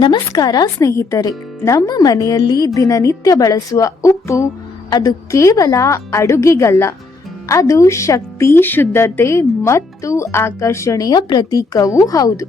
ನಮಸ್ಕಾರ ಸ್ನೇಹಿತರೆ, ನಮ್ಮ ಮನೆಯಲ್ಲಿ ದಿನನಿತ್ಯ ಬಳಸುವ ಉಪ್ಪು ಅದು ಕೇವಲ ಅಡುಗೆಗಲ್ಲ. ಅದು ಶಕ್ತಿ, ಶುದ್ಧತೆ ಮತ್ತು ಆಕರ್ಷಣೆಯ ಪ್ರತೀಕವೂ ಹೌದು.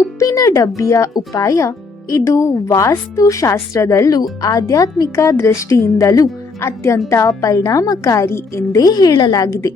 ಉಪ್ಪಿನ ಡಬ್ಬಿಯ ಉಪಾಯ, ಇದು ವಾಸ್ತುಶಾಸ್ತ್ರದಲ್ಲೂ ಆಧ್ಯಾತ್ಮಿಕ ದೃಷ್ಟಿಯಿಂದಲೂ ಅತ್ಯಂತ ಪರಿಣಾಮಕಾರಿ ಎಂದೇ ಹೇಳಲಾಗಿದೆ.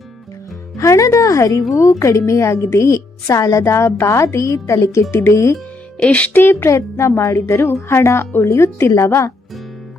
ಹಣದ ಹರಿವು ಕಡಿಮೆಯಾಗಿದೆಯೇ, ಸಾಲದ ಬಾಧೆ ತಲೆಕೆಟ್ಟಿದೆಯೇ ಎಷ್ಟೇ ಪ್ರಯತ್ನ ಮಾಡಿದರೂ ಹಣ ಉಳಿಯುತ್ತಿಲ್ಲವಾ?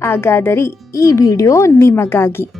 ಹಾಗಾದರೆ ಈ ವಿಡಿಯೋ ನಿಮಗಾಗಿ.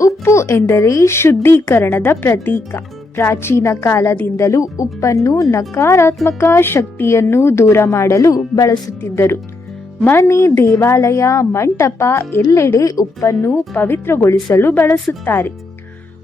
ಉಪ್ಪು ಎಂದರೆ ಶುದ್ಧೀಕರಣದ ಪ್ರತೀಕ. ಪ್ರಾಚೀನ ಕಾಲದಿಂದಲೂ ಉಪ್ಪನ್ನು ನಕಾರಾತ್ಮಕ ಶಕ್ತಿಯನ್ನು ದೂರ ಮಾಡಲು ಬಳಸುತ್ತಿದ್ದರು. ಮನೆ, ದೇವಾಲಯ, ಮಂಟಪ ಎಲ್ಲೆಡೆ ಉಪ್ಪನ್ನು ಪವಿತ್ರಗೊಳಿಸಲು ಬಳಸುತ್ತಾರೆ.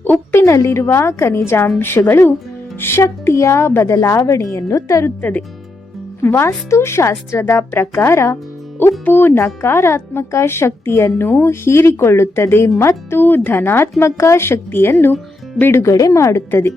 ಉಪ್ಪಿನಲ್ಲಿರುವ ಖನಿಜಾಂಶಗಳು ಶಕ್ತಿಯ ಬದಲಾವಣೆಯನ್ನು ತರುತ್ತದೆ. ವಾಸ್ತುಶಾಸ್ತ್ರದ ಪ್ರಕಾರ ಉಪ್ಪು ನಕಾರಾತ್ಮಕ ಶಕ್ತಿಯನ್ನು ಹೀರಿಕೊಳ್ಳುತ್ತದೆ ಮತ್ತು ಧನಾತ್ಮಕ ಶಕ್ತಿಯನ್ನು ಬಿಡುಗಡೆ ಮಾಡುತ್ತದೆ.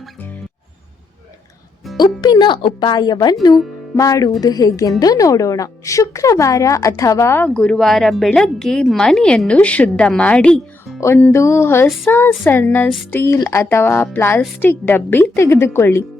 ಉಪ್ಪಿನ ಉಪಾಯವನ್ನು ಮಾಡುವುದು ಹೇಗೆಂದು ನೋಡೋಣ. ಶುಕ್ರವಾರ ಅಥವಾ ಗುರುವಾರ ಬೆಳಗ್ಗೆ ಮನೆಯನ್ನು ಶುದ್ಧ ಮಾಡಿ ಒಂದು ಹೊಸ ಸಣ್ಣ ಸ್ಟೀಲ್ ಅಥವಾ ಪ್ಲಾಸ್ಟಿಕ್ ಡಬ್ಬಿ ತೆಗೆದುಕೊಳ್ಳಿ.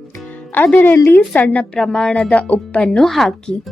ಅದರಲ್ಲಿ ಸಣ್ಣ ಪ್ರಮಾಣದ ಉಪ್ಪನ್ನು ಹಾಕಿ.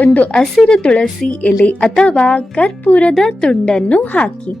ಒಂದು ಹಸಿರು ತುಳಸಿ ಎಲೆ ಅಥವಾ ಕರ್ಪೂರದ ತುಂಡನ್ನು ಹಾಕಿ.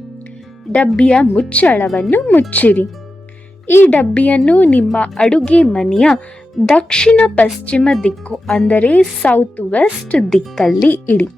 ಡಬ್ಬಿಯ ಮುಚ್ಚಳವನ್ನು ಮುಚ್ಚಿರಿ. ಈ ಡಬ್ಬಿಯನ್ನು ನಿಮ್ಮ ಅಡುಗೆ ಮನೆಯ ದಕ್ಷಿಣ ಪಶ್ಚಿಮ ದಿಕ್ಕು, ಅಂದರೆ ಸೌತ್ ವೆಸ್ಟ್ ದಿಕ್ಕಲ್ಲಿ ಇಡಿ.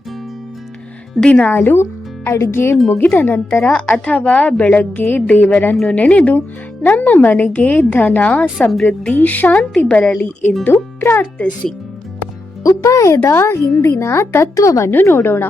ದಿನಾಲು ಅಡಿಗೆ ಮುಗಿದ ನಂತರ ಅಥವಾ ಬೆಳಗ್ಗೆ ದೇವರನ್ನು ನೆನೆದು ನಮ್ಮ ಮನೆಗೆ ಧನ, ಸಮೃದ್ಧಿ, ಶಾಂತಿ ಬರಲಿ ಎಂದು ಪ್ರಾರ್ಥಿಸಿ. ಉಪಾಯದ ಹಿಂದಿನ ತತ್ವವನ್ನು ನೋಡೋಣ.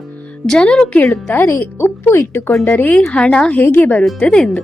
ಜನರು ಕೇಳುತ್ತಾರೆ, ಉಪ್ಪು ಇಟ್ಟುಕೊಂಡರೆ ಹಣ ಹೇಗೆ ಬರುತ್ತದೆಂದು.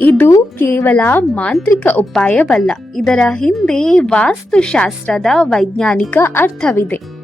ಇದು ಕೇವಲ ಮಾಂತ್ರಿಕ ಉಪಾಯವಲ್ಲ, ಇದರ ಹಿಂದೆ ವಾಸ್ತುಶಾಸ್ತ್ರದ ವೈಜ್ಞಾನಿಕ ಅರ್ಥವಿದೆ.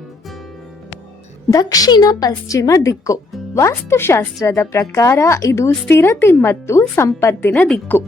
ದಕ್ಷಿಣ ಪಶ್ಚಿಮ ದಿಕ್ಕು. ವಾಸ್ತುಶಾಸ್ತ್ರದ ಪ್ರಕಾರ ಇದು ಸ್ಥಿರತೆ ಮತ್ತು ಸಂಪತ್ತಿನ ದಿಕ್ಕು.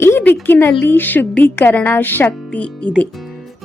ಈ ದಿಕ್ಕಿನಲ್ಲಿ ಶುದ್ಧೀಕರಣ ಶಕ್ತಿ ಇದೆ.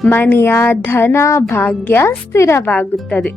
ಮನೆಯ ಧನ ಭಾಗ್ಯ ಸ್ಥಿರವಾಗುತ್ತದೆ.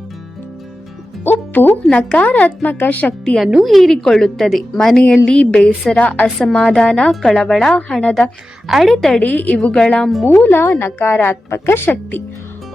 ಉಪ್ಪು ನಕಾರಾತ್ಮಕ ಶಕ್ತಿಯನ್ನು ಹೀರಿಕೊಳ್ಳುತ್ತದೆ. ಮನೆಯಲ್ಲಿ ಬೇಸರ, ಅಸಮಾಧಾನ, ಕಳವಳ, ಹಣದ ಅಡೆತಡೆ ಇವುಗಳ ಮೂಲ ನಕಾರಾತ್ಮಕ ಶಕ್ತಿ.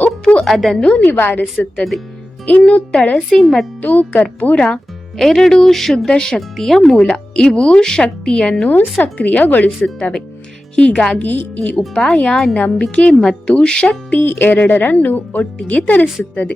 ಉಪ್ಪು ಅದನ್ನು ನಿವಾರಿಸುತ್ತದೆ. ಇನ್ನು ತಳಸಿ ಮತ್ತು ಕರ್ಪೂರ ಎರಡು ಶುದ್ಧ ಶಕ್ತಿಯ ಮೂಲ. ಇವು ಶಕ್ತಿಯನ್ನು ಸಕ್ರಿಯಗೊಳಿಸುತ್ತವೆ. ಹೀಗಾಗಿ ಈ ಉಪಾಯ ನಂಬಿಕೆ ಮತ್ತು ಶಕ್ತಿ ಎರಡರನ್ನು ಒಟ್ಟಿಗೆ ತರಿಸುತ್ತದೆ.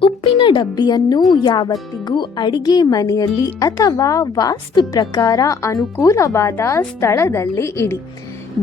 ಉಪ್ಪಿನ ಡಬ್ಬಿಯನ್ನು ಯಾವತ್ತಿಗೂ ಅಡಿಗೆ ಮನೆಯಲ್ಲಿ ಅಥವಾ ವಾಸ್ತು ಪ್ರಕಾರ ಅನುಕೂಲವಾದ ಸ್ಥಳದಲ್ಲಿ ಇಡಿ.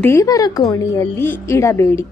ದೇವರ ಕೋಣೆಯಲ್ಲಿ ಇಡಬೇಡಿ.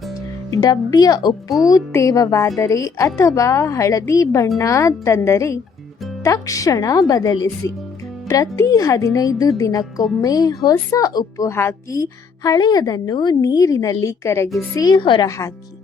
ಡಬ್ಬಿಯ ಉಪ್ಪು ತೇವವಾದರೆ ಅಥವಾ ಹಳದಿ ಬಣ್ಣ ತಂದರೆ ತಕ್ಷಣ ಬದಲಿಸಿ. ಪ್ರತಿ ಹದಿನೈದು ದಿನಕ್ಕೊಮ್ಮೆ ಹೊಸ ಉಪ್ಪು ಹಾಕಿ ಹಳೆಯದನ್ನು ನೀರಿನಲ್ಲಿ ಕರಗಿಸಿ ಹೊರಹಾಕಿ.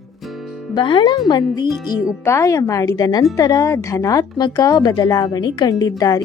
ಬಹಳ ಮಂದಿ ಈ ಉಪಾಯ ಮಾಡಿದ ನಂತರ ಧನಾತ್ಮಕ ಬದಲಾವಣೆ ಕಂಡಿದ್ದಾರೆ.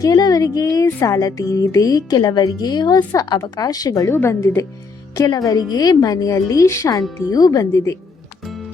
ಕೆಲವರಿಗೆ ಸಾಲ ತೀರಿದೆ, ಕೆಲವರಿಗೆ ಹೊಸ ಅವಕಾಶಗಳು ಬಂದಿದೆ. ಕೆಲವರಿಗೆ ಮನೆಯಲ್ಲಿ ಶಾಂತಿಯೂ ಬಂದಿದೆ.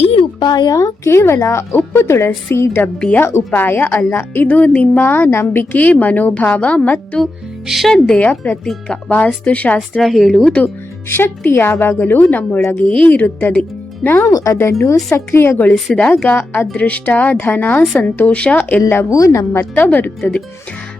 ಈ ಉಪಾಯ ಕೇವಲ ಉಪ್ಪು ತುಳಸಿ ಡಬ್ಬಿಯ ಉಪಾಯ ಅಲ್ಲ, ಇದು ನಿಮ್ಮ ನಂಬಿಕೆ, ಮನೋಭಾವ ಮತ್ತು ಶ್ರದ್ಧೆಯ ಪ್ರತೀಕ. ವಾಸ್ತುಶಾಸ್ತ್ರ ಹೇಳುವುದು ಶಕ್ತಿ ಯಾವಾಗಲೂ ನಮ್ಮೊಳಗೆಯೇ ಇರುತ್ತದೆ. ನಾವು ಅದನ್ನು ಸಕ್ರಿಯಗೊಳಿಸಿದಾಗ ಅದೃಷ್ಟ, ಧನ, ಸಂತೋಷ ಎಲ್ಲವೂ ನಮ್ಮತ್ತ ಬರುತ್ತದೆ.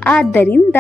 ಆದ್ದರಿಂದ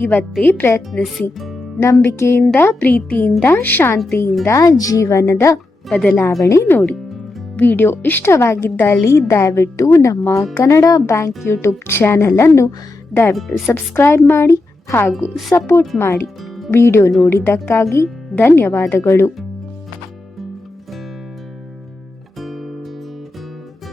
ಇವತ್ತೇ ಪ್ರಯತ್ನಿಸಿ. ನಂಬಿಕೆಯಿಂದ, ಪ್ರೀತಿಯಿಂದ, ಶಾಂತಿಯಿಂದ ಜೀವನದ ಬದಲಾವಣೆ ನೋಡಿ. ವಿಡಿಯೋ ಇಷ್ಟವಾಗಿದ್ದಲ್ಲಿ ದಯವಿಟ್ಟು ನಮ್ಮ ಕನ್ನಡ ಬ್ಯಾಂಕ್ ಯೂಟ್ಯೂಬ್ ಚಾನಲನ್ನು ದಯವಿಟ್ಟು ಸಬ್ಸ್ಕ್ರೈಬ್ ಮಾಡಿ ಹಾಗೂ ಸಪೋರ್ಟ್ ಮಾಡಿ. ವಿಡಿಯೋ ನೋಡಿದ್ದಕ್ಕಾಗಿ ಧನ್ಯವಾದಗಳು.